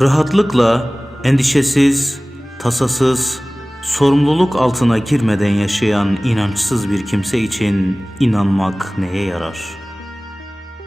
Rahatlıkla, endişesiz, tasasız, sorumluluk altına girmeden yaşayan inançsız bir kimse için inanmak neye yarar?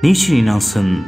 Niçin inansın?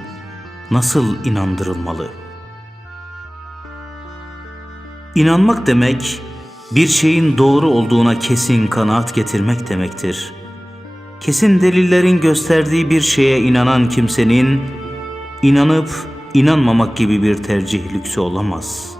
Nasıl inandırılmalı? İnanmak demek, bir şeyin doğru olduğuna kesin kanaat getirmek demektir. Kesin delillerin gösterdiği bir şeye inanan kimsenin, inanıp inanmamak gibi bir tercih lüksü olamaz.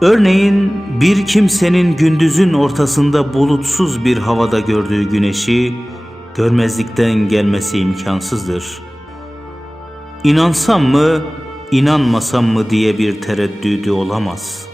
Örneğin bir kimsenin gündüzün ortasında bulutsuz bir havada gördüğü güneşi görmezlikten gelmesi imkansızdır. İnansam mı, inanmasam mı diye bir tereddüdü olamaz.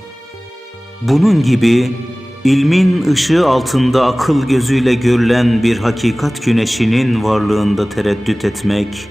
Bunun gibi ilmin ışığı altında akıl gözüyle görülen bir hakikat güneşinin varlığında tereddüt etmek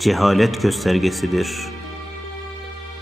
cehalet göstergesidir.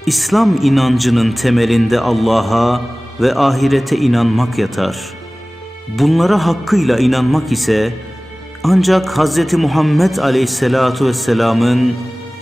İslam inancının temelinde Allah'a ve ahirete inanmak yatar. Bunlara hakkıyla inanmak ise ancak Hz. Muhammed Aleyhisselatu Vesselam'ın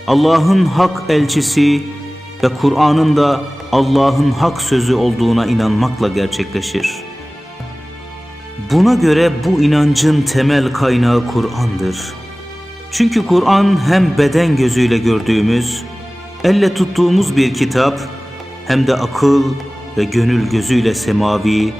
Allah'ın hak elçisi ve Kur'an'ın da Allah'ın hak sözü olduğuna inanmakla gerçekleşir. Buna göre bu inancın temel kaynağı Kur'an'dır. Çünkü Kur'an hem beden gözüyle gördüğümüz, elle tuttuğumuz bir kitap, hem de akıl ve gönül gözüyle semavi,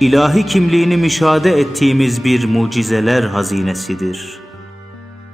ilahi kimliğini müşahede ettiğimiz bir mucizeler hazinesidir.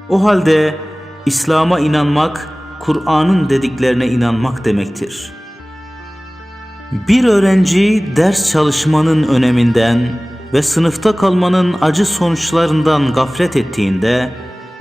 O halde İslam'a inanmak, Kur'an'ın dediklerine inanmak demektir. Bir öğrenci ders çalışmanın öneminden ve sınıfta kalmanın acı sonuçlarından gaflet ettiğinde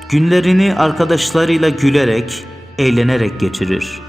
günlerini arkadaşlarıyla gülerek, eğlenerek geçirir.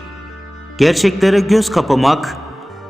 Gerçeklere göz kapamak,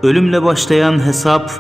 ölümle başlayan hesap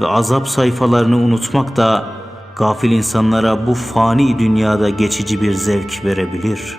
ve azap sayfalarını unutmak da gafil insanlara bu fani dünyada geçici bir zevk verebilir.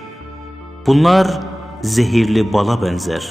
Bunlar zehirli bala benzer.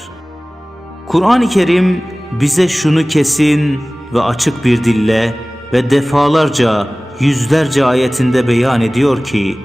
Kur'an-ı Kerim bize şunu kesin ve açık bir dille ve defalarca yüzlerce ayetinde beyan ediyor ki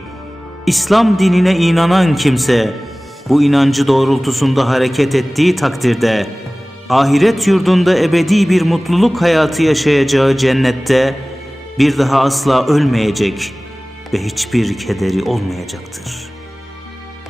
İslam dinine inanan kimse bu inancı doğrultusunda hareket ettiği takdirde ahiret yurdunda ebedi bir mutluluk hayatı yaşayacağı cennette bir daha asla ölmeyecek ve hiçbir kederi olmayacaktır.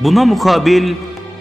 Buna mukabil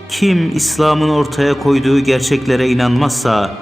kim İslam'ın ortaya koyduğu gerçeklere inanmazsa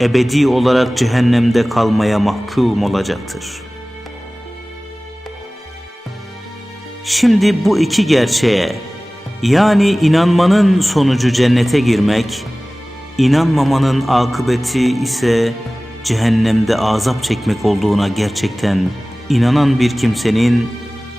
ebedi olarak cehennemde kalmaya mahkum olacaktır. Şimdi bu iki gerçeğe yani inanmanın sonucu cennete girmek, inanmamanın akıbeti ise cehennemde azap çekmek olduğuna gerçekten inanan bir kimsenin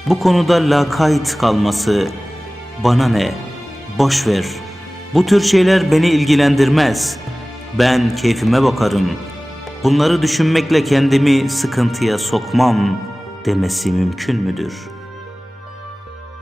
bu konuda lakayt kalması. Bana ne, boş ver, bu tür şeyler beni ilgilendirmez, ben keyfime bakarım, bunları düşünmekle kendimi sıkıntıya sokmam demesi mümkün müdür?''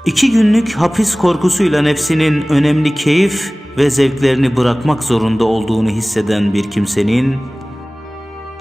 İki günlük hapis korkusuyla nefsinin önemli keyif ve zevklerini bırakmak zorunda olduğunu hisseden bir kimsenin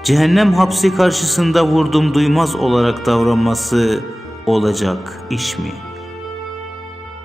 cehennem hapsi karşısında vurdum duymaz olarak davranması olacak iş mi?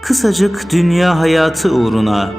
Kısacık dünya hayatı uğruna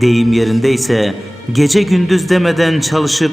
deyim yerindeyse gece gündüz demeden çalışıp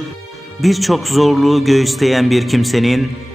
birçok zorluğu göğüsleyen bir kimsenin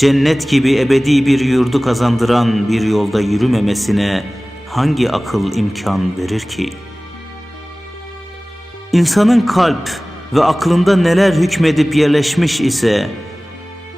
cennet gibi ebedi bir yurdu kazandıran bir yolda yürümemesine hangi akıl imkan verir ki? İnsanın kalp ve aklında neler hükmedip yerleşmiş ise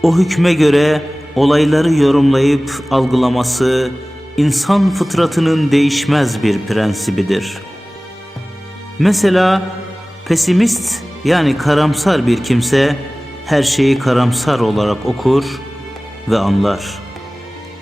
o hükme göre olayları yorumlayıp algılaması insan fıtratının değişmez bir prensibidir. Mesela pesimist yani karamsar bir kimse her şeyi karamsar olarak okur ve anlar.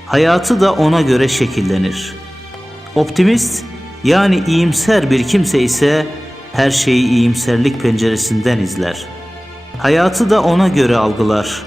Hayatı da ona göre şekillenir. Optimist yani iyimser bir kimse ise her şeyi iyimserlik penceresinden izler. Hayatı da ona göre algılar.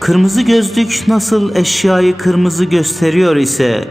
Kırmızı gözlük nasıl eşyayı kırmızı gösteriyor ise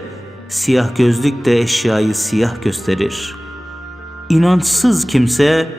siyah gözlük de eşyayı siyah gösterir. İnançsız kimse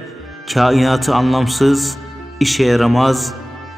kainatı anlamsız, işe yaramaz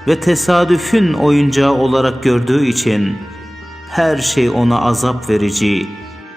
ve tesadüfün oyuncağı olarak gördüğü için her şey ona azap verici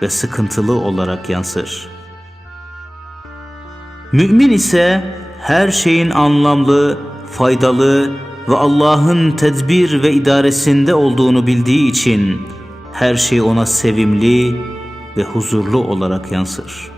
ve sıkıntılı olarak yansır. Mümin ise her şeyin anlamlı, faydalı ve Allah'ın tedbir ve idaresinde olduğunu bildiği için her şey ona sevimli ve huzurlu olarak yansır.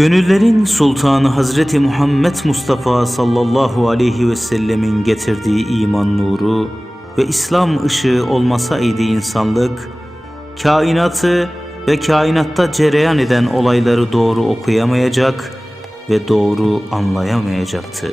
Gönüllerin sultanı Hazreti Muhammed Mustafa sallallahu aleyhi ve sellemin getirdiği iman nuru ve İslam ışığı olmasaydı insanlık, kainatı ve kainatta cereyan eden olayları doğru okuyamayacak ve doğru anlayamayacaktı.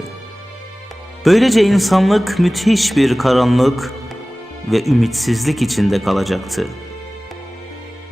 Böylece insanlık müthiş bir karanlık ve ümitsizlik içinde kalacaktı.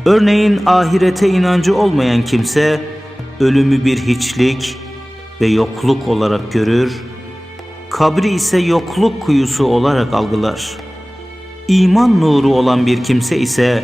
Örneğin ahirete inancı olmayan kimse ölümü bir hiçlik ve yokluk olarak görür, kabri ise yokluk kuyusu olarak algılar. İman nuru olan bir kimse ise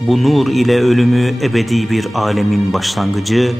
bu nur ile ölümü ebedi bir alemin başlangıcı,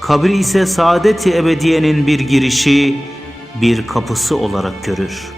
kabri ise saadeti ebediyenin bir girişi, bir kapısı olarak görür.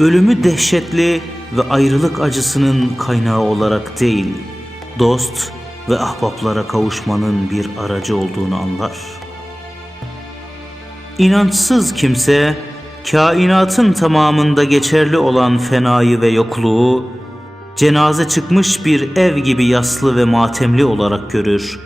Ölümü dehşetli ve ayrılık acısının kaynağı olarak değil, dost ve ahbaplara kavuşmanın bir aracı olduğunu anlar. İnançsız kimse, kainatın tamamında geçerli olan fenayı ve yokluğu, cenaze çıkmış bir ev gibi yaslı ve matemli olarak görür.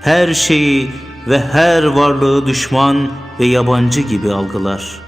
Her şeyi ve her varlığı düşman ve yabancı gibi algılar.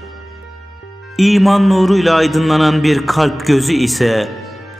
İman nuruyla aydınlanan bir kalp gözü ise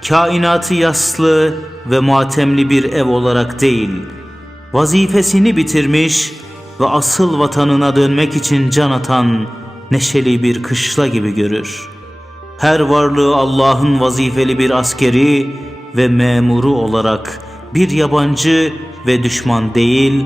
kainatı yaslı ve matemli bir ev olarak değil, vazifesini bitirmiş ve asıl vatanına dönmek için can atan neşeli bir kışla gibi görür. Her varlığı Allah'ın vazifeli bir askeri ve memuru olarak bir yabancı ve düşman değil,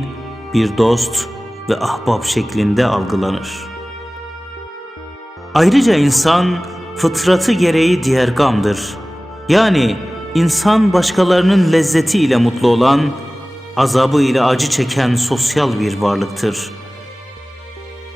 bir dost ve ahbap şeklinde algılanır. Ayrıca insan fıtratı gereği diğer gamdır. Yani insan başkalarının lezzeti ile mutlu olan, azabı ile acı çeken sosyal bir varlıktır.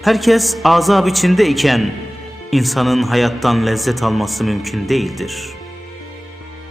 Herkes azap içinde iken insanın hayattan lezzet alması mümkün değildir.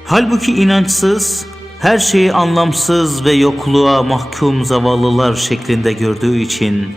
Halbuki inançsız, her şeyi anlamsız ve yokluğa mahkum zavallılar şeklinde gördüğü için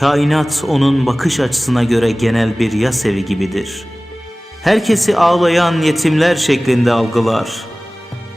kainat onun bakış açısına göre genel bir yas evi gibidir. Herkesi ağlayan yetimler şeklinde algılar.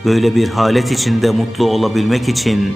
Böyle bir halet içinde mutlu olabilmek için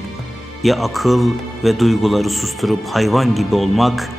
ya akıl ve duyguları susturup hayvan gibi olmak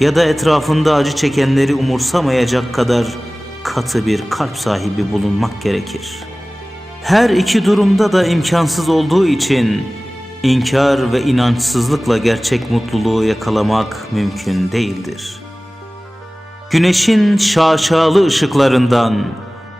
ya da etrafında acı çekenleri umursamayacak kadar katı bir kalp sahibi bulunmak gerekir.'' Her iki durumda da imkansız olduğu için inkar ve inançsızlıkla gerçek mutluluğu yakalamak mümkün değildir. Güneşin şaşalı ışıklarından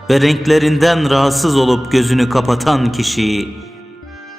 ve renklerinden rahatsız olup gözünü kapatan kişi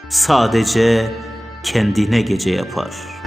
sadece kendine gece yapar.''